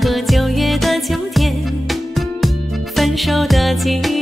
个九月的秋天，分手的季。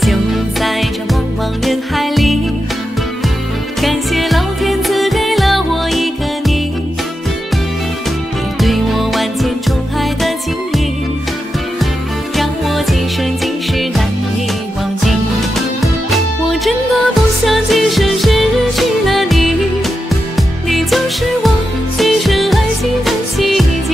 就在这茫茫人海